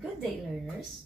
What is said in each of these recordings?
Good day, learners!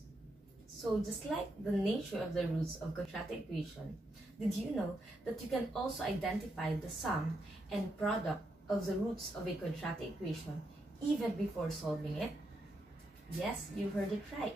So, just like the nature of the roots of quadratic equation, did you know that you can also identify the sum and product of the roots of a quadratic equation even before solving it? Yes, you heard it right.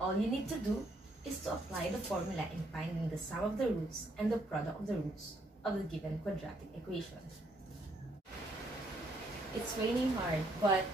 All you need to do is to apply the formula in finding the sum of the roots and the product of the roots of the given quadratic equation. It's raining hard, but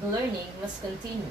the learning must continue.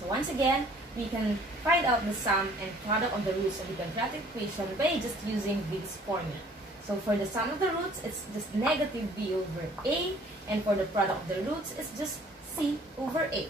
So once again, we can find out the sum and product of the roots of the quadratic equation by just using this formula. So for the sum of the roots, it's just negative b over a, and for the product of the roots, it's just c over a.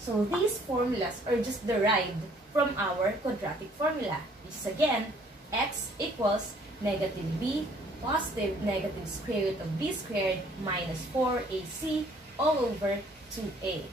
So these formulas are just derived from our quadratic formula, which is again, x equals negative b positive negative square root of b squared minus 4ac all over 2a.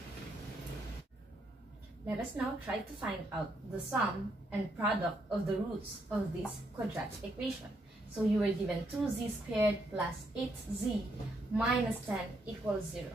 Let us now try to find out the sum and product of the roots of this quadratic equation. So you were given 2z squared plus 8z minus 10 equals 0.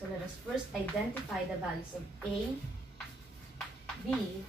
So let us first identify the values of a, b,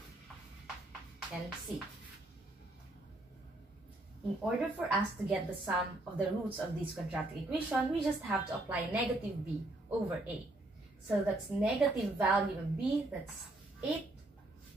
and c. In order for us to get the sum of the roots of this quadratic equation, we just have to apply negative b over a. So that's negative value of b, that's 8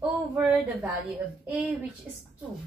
over the value of a, which is 2.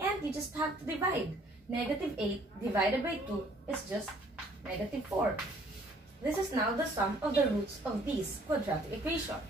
And you just have to divide. Negative 8 divided by 2 is just negative 4. This is now the sum of the roots of this quadratic equation.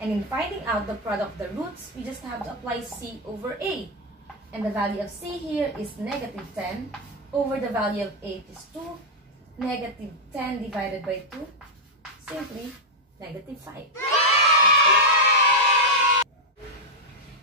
And in finding out the product of the roots, we just have to apply c over a. And the value of c here is negative 10 over the value of 8 is 2. Negative 10 divided by 2, simply negative 5.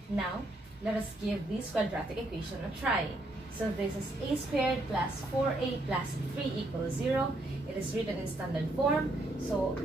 Now, let us give this quadratic equation a try. So this is a squared plus 4a plus 3 equals 0. It is written in standard form. So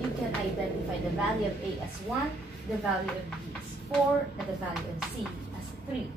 you can identify the value of a as 1, the value of b as 4, and the value of c as 3.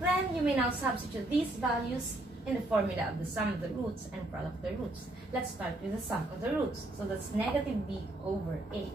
Then you may now substitute these values in the formula of the sum of the roots and product of the roots. Let's start with the sum of the roots. So that's negative b over a.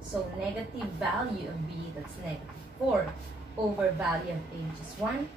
So negative value of b, that's negative 4 over value of a, which is 1.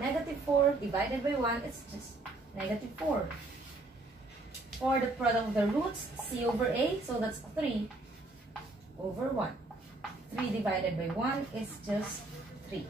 Negative 4 divided by 1, it's just negative 4. For the product of the roots, c over a, so that's 3 over 1. 3 divided by 1 is just 3.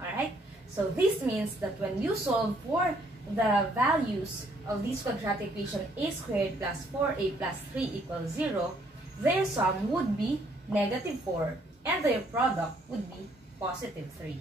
Alright? So this means that when you solve for the values of this quadratic equation a squared plus 4a plus 3 equals 0, their sum would be negative 4 and their product would be positive 3.